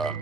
Uh,